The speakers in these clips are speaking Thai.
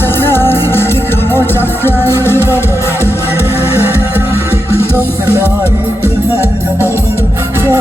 จากไหนที่เขาจับใจก็ต้องสลายเพื่อให้เราบอกว่า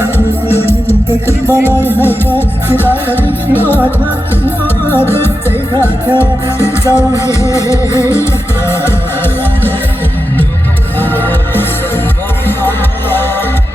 ก็คือมาลอยให้แค่ที่ได้แล้วคิดว่าเธอคิดว่าเธอใจขาดแค่เจ้าเอง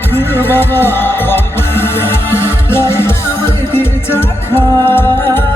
คือบ้าบ้าไหลมาไม่ที่จะขาด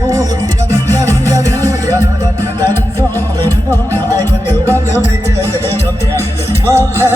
น้องไอ้คนเดียวรักแล้วไม่เจอจะได้ทำยังว่าแพ้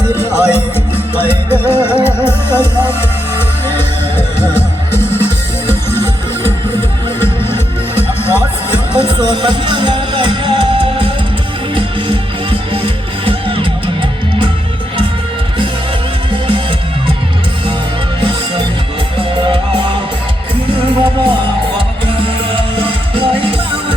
สิปล่อยไปเด้อขอเสียงคนโสดมาที่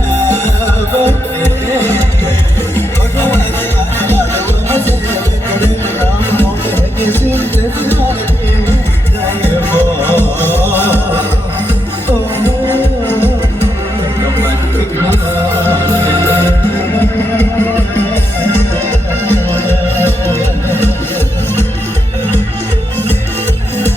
มา